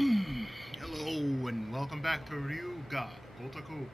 Hello and welcome back to Ryuga Gotoku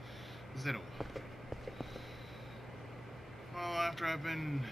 Zero. Well, after I've been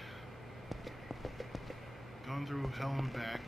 gone through hell and back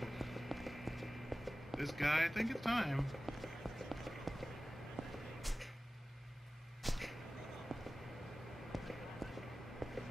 this guy, I think it's time.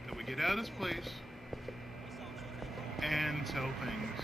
That we get out of this place and sell things.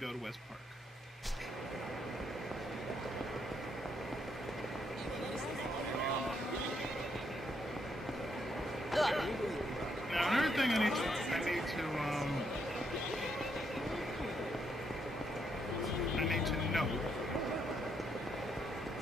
Go to West Park. Now another thing I need to I need to um I need to know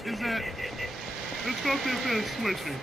is that let's go through a switching.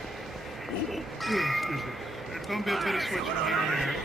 There's gonna be a bit of switching here and there.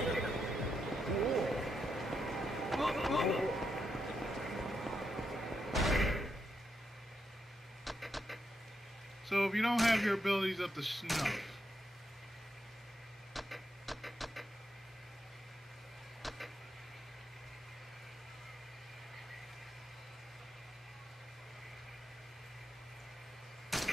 If you don't have your abilities up to snuff,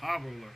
Hobbler.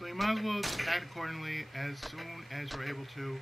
So you might as well act accordingly as soon as you're able to.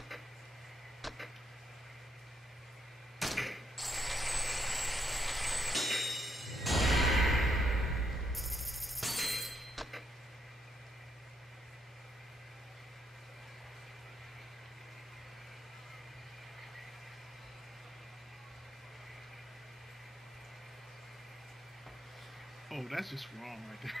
Oh, that's just wrong right there.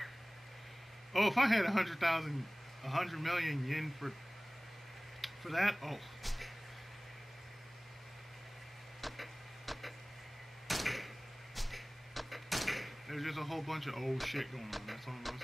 Oh, if I had a hundred thousand, a hundred million yen for for that, oh. There's just a whole bunch of old shit going on. That's all I'm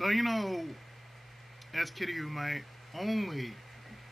So you know, as Kiryu, my only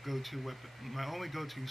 go-to weapon, my only go-to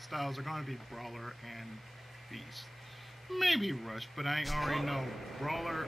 styles are going to be Brawler and Beast. Maybe Rush, but I already know Brawler.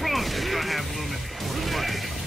Brawler's just gonna have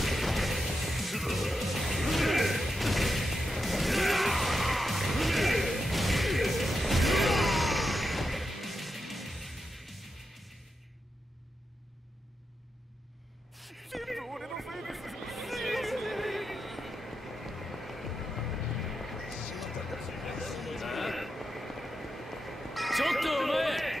ちょっとお前。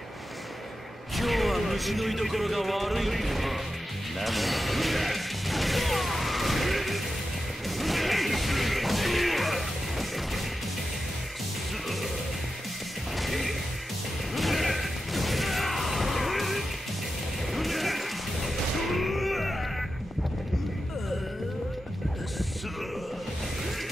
今日は虫の居所が悪いんだよな。何桐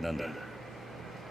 なんだ？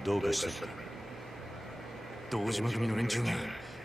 どうかしたのか？堂島組の連中が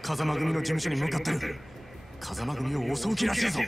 風間組の事務所に向かってる。風間組を襲う気らしいぞ。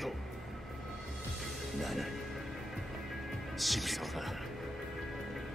何？渋沢が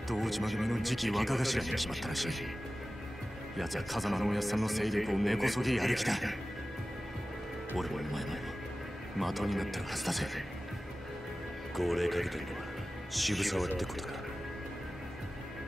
堂島組の次期若頭に決まったらしい。奴は風間のおやっさんの勢力を根こそぎやる気だ。俺もお前も的になってるはずだぜ。号令かけてるのは渋沢ってことか。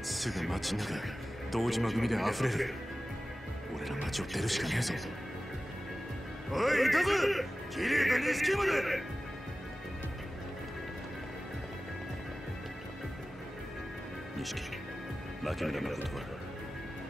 すぐ街の中堂島組で溢れる。俺ら街を出るしかねえぞ。おいいたぞ！桐生と錦まで！錦牧村誠は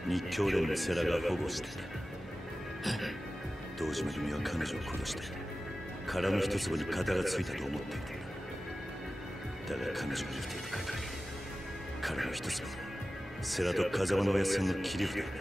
日教連の世良が保護していた。堂島組は彼女を殺して殻の一粒に型がついたと思っていただが彼女が生きている。限り殻の一粒は世良と風間の親さんの切り札になる。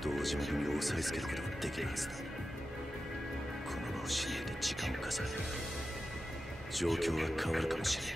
堂島組を抑えつける。ことができる。はずだこの場をしないで時間を重ねる。状況は変わる。かもしれない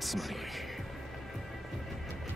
つまり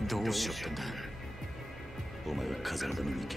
どうしろってんだお前は風間組に行け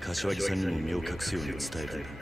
柏木さんにも身を隠すように伝えたんだ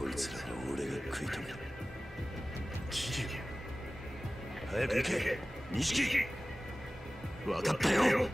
こいつらは俺が食い止める桐早く行け。錦。生分かったよ。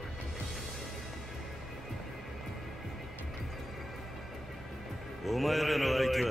お前らの相手は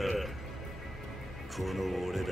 この俺だ。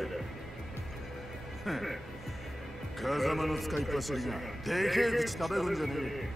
風間の使いっ走りがでけえ口食べるんじゃねえ。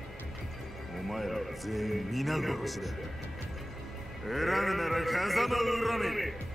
お前らは全員皆殺しだ。選ぶなら風間を恨め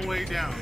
the way down.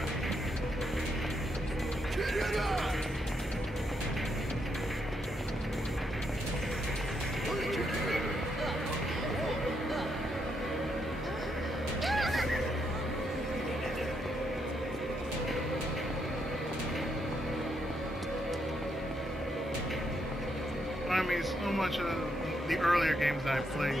I mean, so much of the earlier games I played.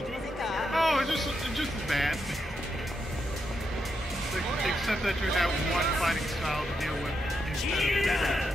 Except that you have one fighting style to deal with instead of that.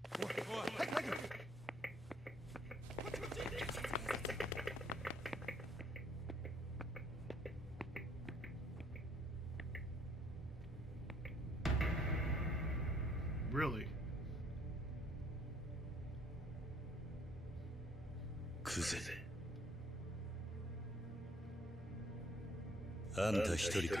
あんた一人か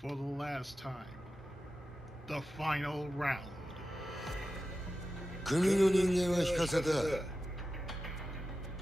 For the last time. The final round. 国の人間は引かせた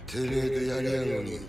てめえでやりやんのに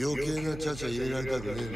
余計なちゃちゃ入れられたくねえん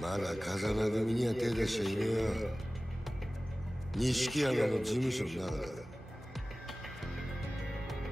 だなまだ風間組には手出しちゃいねえよ錦山の事務所の中だ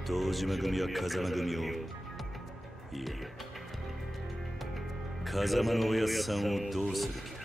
堂島組は風間組をいや風間のおやっさんをどうする気だ？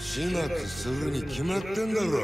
始末するに決まってんだろ。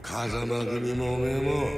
風間組もおめえも。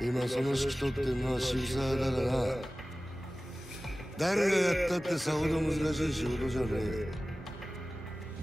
今その指揮取ってんのは渋沢だがな。誰がやったってさほど難しい仕事じゃねえ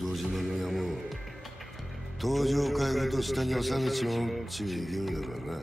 堂島組はもう登場会ごと下に収めちまうっちゅう勢いだからな。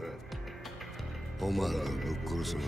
お前がぶっ殺すま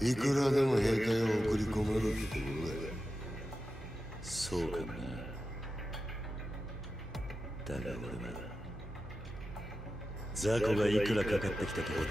でいくらでも兵隊を送り込めるってことだよ。そうかな。だが俺は雑魚がいくらかかってきたところで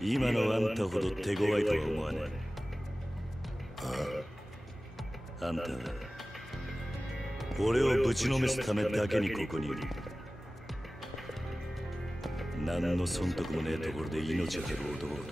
今のあんたほど手強いとは思わないあんたは俺をぶちのめすためだけにここにいる。何の損得もねえところで命を張る男ほど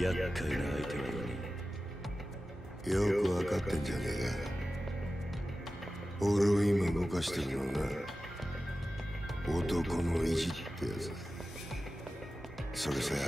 厄介な相手はいねよく分かってんじゃねえか。俺を今動かしてるのは男の意地ってやつ。だそれさえ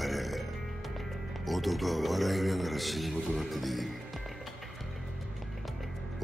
あれ男は笑いながら死ぬことだってできる。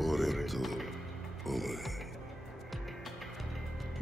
俺とお前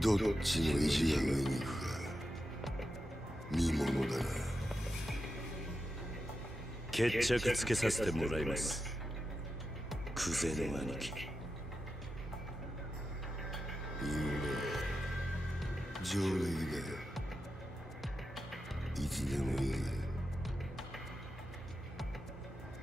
どっちの意地が上に行くか見ものだな決着つけさせてもらいますクゼの兄貴いいね上出来だいつでもいい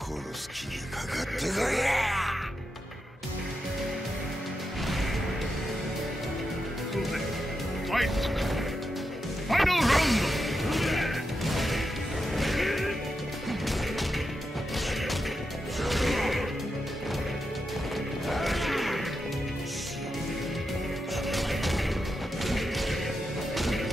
殺す気にかかってこいや Fight! Final round!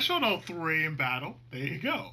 showed all three in battle. There you go.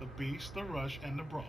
The Beast, the Rush, and the Brawler.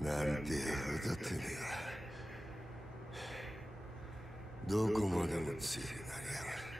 なんて野郎だってねどこまでも強いなりやがる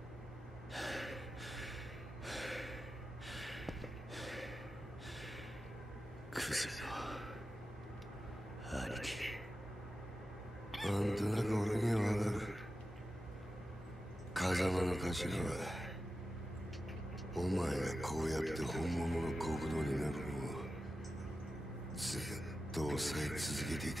続けていた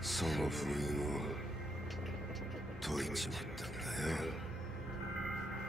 その封印を解いちまったんだよ。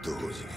同時め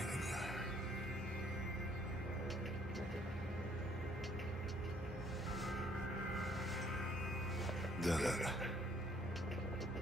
ぐがだ。が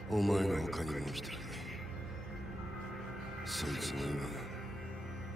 お前の他にも一人。そいつも今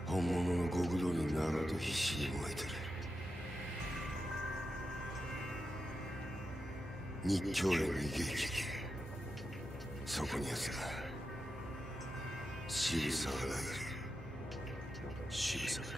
本物の極道になろうと必死に燃えてる。日教連に迎撃そこに奴が渋沢がいる。渋沢が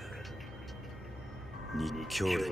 日教連に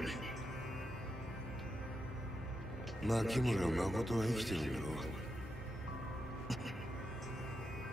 牧村誠は生きてる。んだろう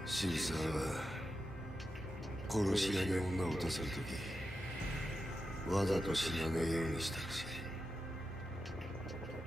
渋沢は殺し屋に女を撃たせる。ときわざと死なねえようにしたらしい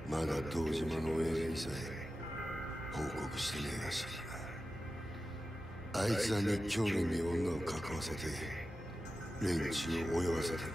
まだ堂島の親父にさえ報告してねえらしい。なあいつは日教連に女を囲わせて連中を泳がせてんだ。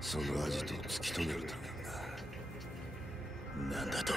そのアジトを突き止めるためにな。なんだと？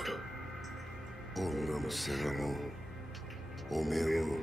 女も世話もおめえも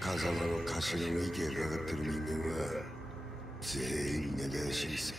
風間の頭の息がかかってる人間は全員根絶やしにする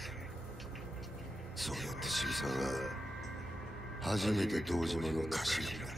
そうやって渋沢は初めて堂島の頭になる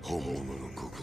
本物の国土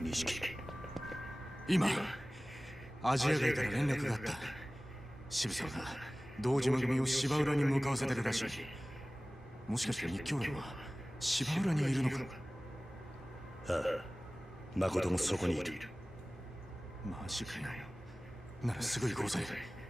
に錦今アジア街から連絡があった。渋沢が。堂島組を芝浦に向かわせてるらしいもしかして日教連は芝浦にいるのかああ誠もそこにいる。マジかよ。ならすぐ行こうぜ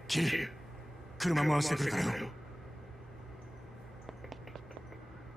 キリ車回してくるからよ。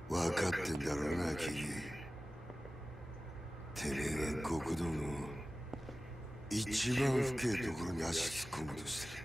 分かってんだろうな君。てめえが極道の一番深いところに足突っ込もうとして。る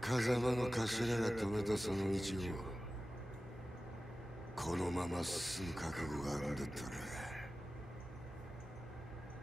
風間の頭が止めたその道をこのまま進む覚悟があるんだったら。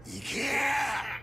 行け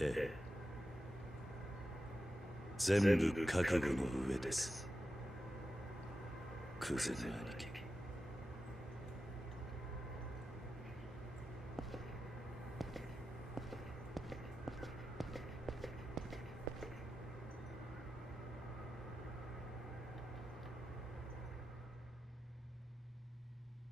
ええ。全部覚悟の上です。クゼの兄貴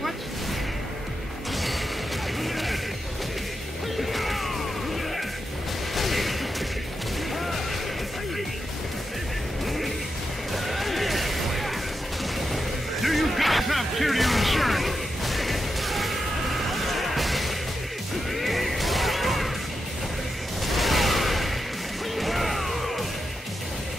What?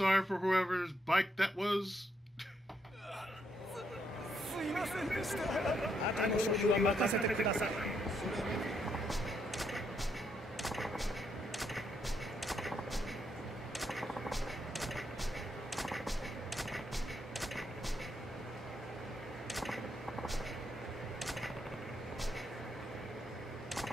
Sorry for whoever's bike that was.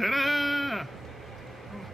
Ta-da!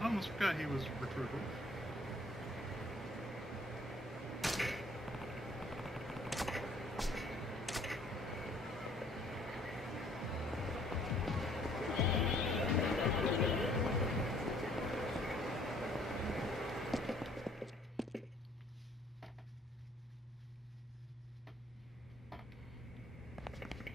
I almost forgot he was recruited.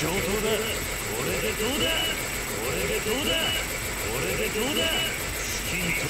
上等だ。これでどうだ。これでどうだ。これでどうだ。資金と。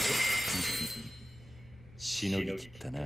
しのぎきったな。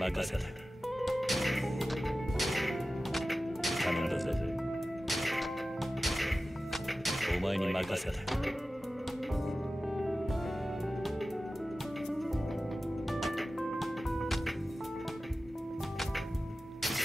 任せた頼んだぜお前に任せた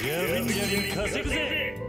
じゃりんじゃりん稼ぐぜ。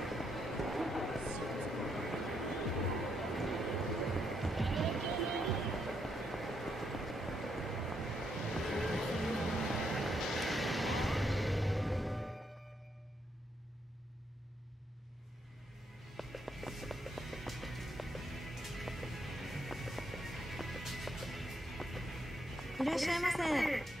らっしゃいませ。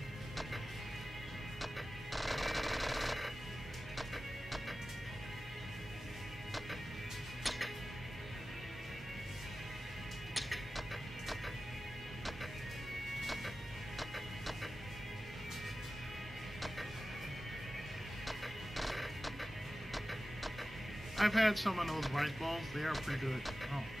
'Ve had some of those white balls. They are pretty good. Oh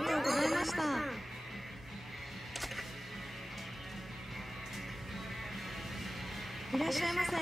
がとうございましたいらっしゃいませ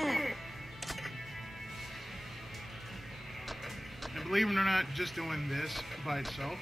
believe it or not, just doing this by itself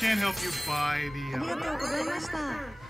can't help you buy the. Uh,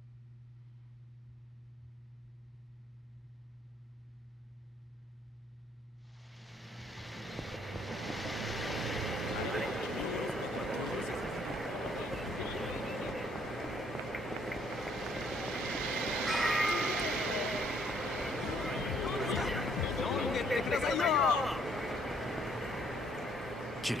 キリ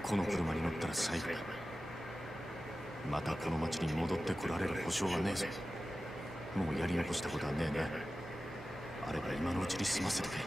この車に乗ったら最後だまたこの町に戻ってこられる保証はねえぞもうやり残したことはねえなあれば今のうちに済ませてくれ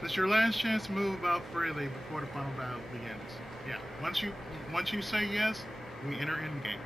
This is your last chance to move out freely before the final battle begins. Yeah, once you once you say yes, we enter in game.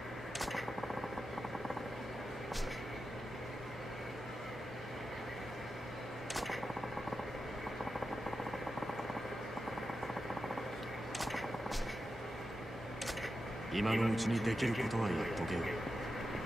今のうちにできることはやっとけよ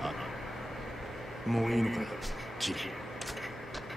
あもういいのかキリ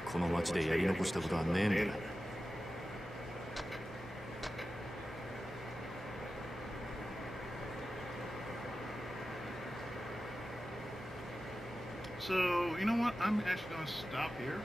この町でやり残したことはねえんだな So you know what? I'm actually gonna stop here.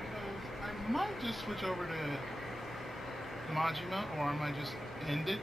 Because I might just switch over to Majima, or I might just end it.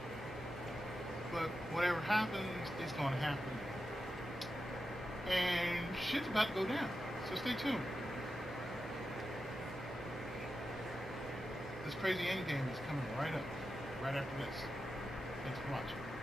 But whatever happens, it's gonna happen. And shit's about to go down. So stay tuned. This crazy end game is coming right up, right after this. Thanks for watching.